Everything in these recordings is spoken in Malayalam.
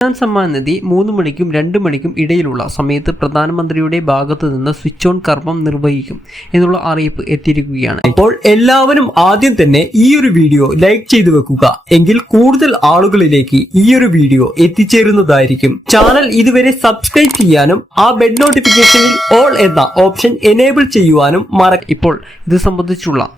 കിസാൻ സമ്മാൻ നിധി മൂന്ന് മണിക്കും രണ്ട് മണിക്കും ഇടയിലുള്ള സമയത്ത് പ്രധാനമന്ത്രിയുടെ ഭാഗത്തു നിന്ന് സ്വിച്ച് ഓൺ കർമ്മം നിർവഹിക്കും എന്നുള്ള അറിയിപ്പ് എത്തിയിരിക്കുകയാണ്. അപ്പോൾ എല്ലാവരും ആദ്യം തന്നെ ഈ ഒരു വീഡിയോ ലൈക്ക് ചെയ്തു വെക്കുക. എങ്കിൽ കൂടുതൽ ആളുകളിലേക്ക് ഈ ഒരു വീഡിയോ എത്തിച്ചേരുന്നതായിരിക്കും. ചാനൽ ഇതുവരെ സബ്സ്ക്രൈബ് ചെയ്യാനും ആ ബെഡ് നോട്ടിഫിക്കേഷനിൽ ഓൾ എന്ന ഓപ്ഷൻ എനേബിൾ ചെയ്യുവാനും മറക്ക ഇപ്പോൾ ഇത് സംബന്ധിച്ചുള്ള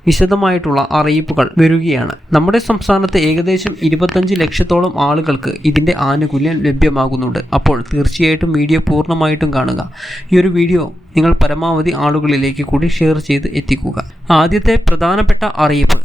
വിശദമായിട്ടുള്ള അറിയിപ്പുകൾ വരികയാണ്. നമ്മുടെ സംസ്ഥാനത്ത് ഏകദേശം ഇരുപത്തഞ്ച് ലക്ഷത്തോളം ആളുകൾക്ക് ഇതിന്റെ ആനുകൂല്യം ലഭ്യമാകുന്നുണ്ട്. അപ്പോൾ തീർച്ചയായിട്ടും വീഡിയോ പൂർണമായിട്ടും കാണുക. ഈ ഒരു വീഡിയോ നിങ്ങൾ പരമാവധി ആളുകളിലേക്ക് കൂടി ഷെയർ ചെയ്ത് എത്തിക്കുക. ആദ്യത്തെ പ്രധാനപ്പെട്ട അറിയിപ്പ്.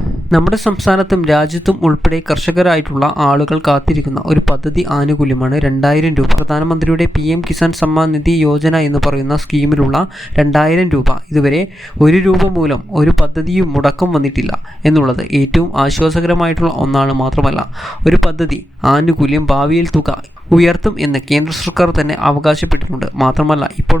നമ്മുടെ സംസ്ഥാനത്തും രാജ്യത്തും ഉൾപ്പെടെ കർഷകരായിട്ടുള്ള ആളുകൾ കാത്തിരിക്കുന്ന ഒരു പദ്ധതി ആനുകൂല്യമാണ് രണ്ടായിരം രൂപ. പ്രധാനമന്ത്രിയുടെ പി എം കിസാൻ സമ്മാൻ നിധി യോജന എന്ന് പറയുന്ന സ്കീമിലുള്ള രണ്ടായിരം രൂപ. ഇതുവരെ ഒരു രൂപ മൂലം ഒരു പദ്ധതിയും മുടക്കം വന്നിട്ടില്ല എന്നുള്ളത് ഏറ്റവും ആശ്വാസകരമായിട്ടുള്ള ഒന്നാണ് മാത്രമല്ല. ഒരു പദ്ധതി ആനുകൂല്യം ഭാവിയിൽ തുക ഉയർത്തും എന്ന് കേന്ദ്ര സർക്കാർ തന്നെ അവകാശപ്പെട്ടിട്ടുണ്ട്. മാത്രമല്ല ഇപ്പോൾ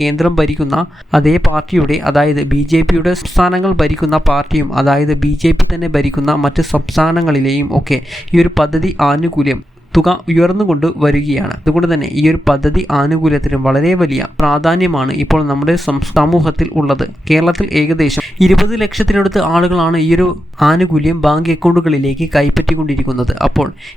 കേന്ദ്രം ഭരിക്കുന്ന അതേ പാർട്ടിയുടെ അതായത് ബി ജെ പിയുടെ സംസ്ഥാനങ്ങൾ ഭരിക്കുന്ന പാർട്ടിയും അതായത് ബി ജെ പി തന്നെ ഭരിക്കുന്ന മറ്റ് സംസ്ഥാനങ്ങളിലെയും ഒക്കെ ഈ ഒരു പദ്ധതി ആനുകൂല്യം തുക ഉയർന്നുകൊണ്ട് വരികയാണ്. അതുകൊണ്ട് തന്നെ ഈ ഒരു പദ്ധതി ആനുകൂല്യത്തിന് വളരെ വലിയ പ്രാധാന്യമാണ് ഇപ്പോൾ നമ്മുടെ സമൂഹത്തിൽ ഉള്ളത്. കേരളത്തിൽ ഏകദേശം ഇരുപത് ലക്ഷത്തിനടുത്ത് ആളുകളാണ് ഈ ഒരു ആനുകൂല്യം ബാങ്ക് അക്കൗണ്ടുകളിലേക്ക് കൈപ്പറ്റിക്കൊണ്ടിരിക്കുന്നത്. അപ്പോൾ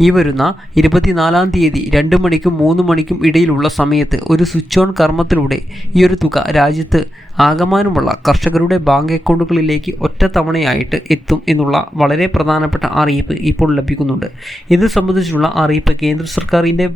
ഈ വരുന്ന ഇരുപത്തിനാലാം തീയതി രണ്ട് മണിക്കും മൂന്ന് മണിക്കും ഇടയിലുള്ള സമയത്ത് ഒരു സ്വിച്ച് ഓൺ കർമ്മത്തിലൂടെ ഈ ഒരു തുക രാജ്യത്ത് ആകമാനമുള്ള കർഷകരുടെ ബാങ്ക് അക്കൗണ്ടുകളിലേക്ക് ഒറ്റത്തവണയായിട്ട് എത്തും എന്നുള്ള വളരെ പ്രധാനപ്പെട്ട അറിയിപ്പ് ഇപ്പോൾ ലഭിക്കുന്നുണ്ട്. ഇത് സംബന്ധിച്ചുള്ള അറിയിപ്പ് കേന്ദ്ര സർക്കാരിന്റെ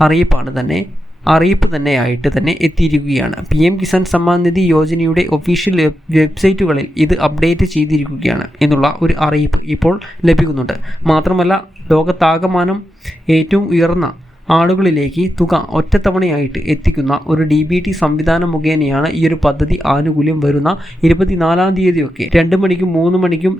അറിയിപ്പാണ് തന്നെ അറിയിപ്പ് തന്നെ ആയിട്ട് തന്നെ എത്തിയിരിക്കുകയാണ്. പി എം കിസാൻ സമ്മാൻ നിധി യോജനയുടെ ഒഫീഷ്യൽ വെബ്സൈറ്റുകളിൽ ഇത് അപ്ഡേറ്റ് ചെയ്തിരിക്കുകയാണ് എന്നുള്ള ഒരു അറിയിപ്പ് ഇപ്പോൾ ലഭിക്കുന്നുണ്ട്. മാത്രമല്ല ലോകത്താകമാനം ഏറ്റവും ഉയർന്ന ആളുകളിലേക്ക് തുക ഒറ്റത്തവണയായിട്ട് എത്തിക്കുന്ന ഒരു ഡി ബി ടി സംവിധാനം മുഖേനയാണ് ഈ ഒരു പദ്ധതി ആനുകൂല്യം വരുന്ന ഇരുപത്തിനാലാം തീയതിയൊക്കെ. രണ്ട് മണിക്കും മൂന്ന് മണിക്കും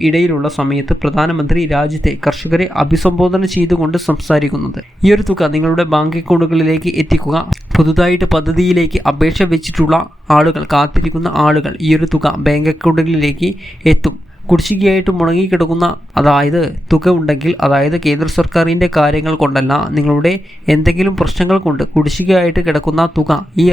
ഇടയിലുള്ള സമയത്ത് പ്രധാനമന്ത്രി രാജ്യത്തെ കർഷകരെ അഭിസംബോധന ചെയ്തുകൊണ്ട് സംസാരിക്കുന്നത്. ഈ ഒരു തുക നിങ്ങളുടെ ബാങ്ക് അക്കൗണ്ടുകളിലേക്ക് എത്തിക്കുക. പുതുതായിട്ട് പദ്ധതിയിലേക്ക് അപേക്ഷ വെച്ചിട്ടുള്ള ആളുകൾ കാത്തിരിക്കുന്ന ആളുകൾ ഈ ഒരു തുക ബാങ്ക് അക്കൗണ്ടുകളിലേക്ക് എത്തും. കുടിശ്ശികയായിട്ട് മുടങ്ങിക്കിടക്കുന്ന അതായത് തുക ഉണ്ടെങ്കിൽ അതായത് കേന്ദ്ര സർക്കാരിന്റെ കാര്യങ്ങൾ കൊണ്ടല്ല നിങ്ങളുടെ എന്തെങ്കിലും പ്രശ്നങ്ങൾ കൊണ്ട് കുടിശ്ശികയായിട്ട് കിടക്കുന്ന തുക ഈ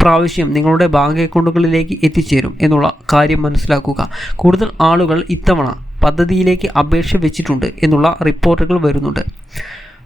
പ്രാവശ്യം നിങ്ങളുടെ ബാങ്ക് അക്കൗണ്ടുകളിലേക്ക് എത്തിച്ചേരും എന്നുള്ള കാര്യം മനസ്സിലാക്കുക. കൂടുതൽ ആളുകൾ ഇത്തവണ പദ്ധതിയിലേക്ക് അപേക്ഷ വെച്ചിട്ടുണ്ട് എന്നുള്ള റിപ്പോർട്ടുകൾ വരുന്നുണ്ട്.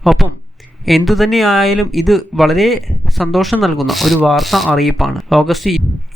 ഒപ്പം എന്തുതന്നെയായാലും ഇത് വളരെ സന്തോഷം നൽകുന്ന ഒരു വാർത്ത അറിയിപ്പാണ്. ഓഗസ്റ്റ്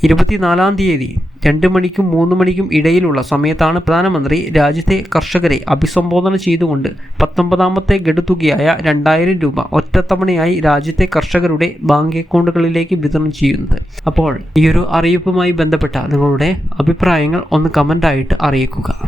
ഇരുപത്തിനാലാം തീയതി രണ്ട് മണിക്കും മൂന്ന് മണിക്കും ഇടയിലുള്ള സമയത്താണ് പ്രധാനമന്ത്രി രാജ്യത്തെ കർഷകരെ അഭിസംബോധന ചെയ്തുകൊണ്ട് പത്തൊമ്പതാമത്തെ ഗഡുതുകയായ രണ്ടായിരം രൂപ ഒറ്റത്തവണയായി രാജ്യത്തെ കർഷകരുടെ ബാങ്ക് അക്കൗണ്ടുകളിലേക്ക് വിതരണം ചെയ്യുന്നത്. അപ്പോൾ ഈ ഒരു അറിയിപ്പുമായി ബന്ധപ്പെട്ട നിങ്ങളുടെ അഭിപ്രായങ്ങൾ ഒന്ന് കമന്റായിട്ട് അറിയിക്കുക.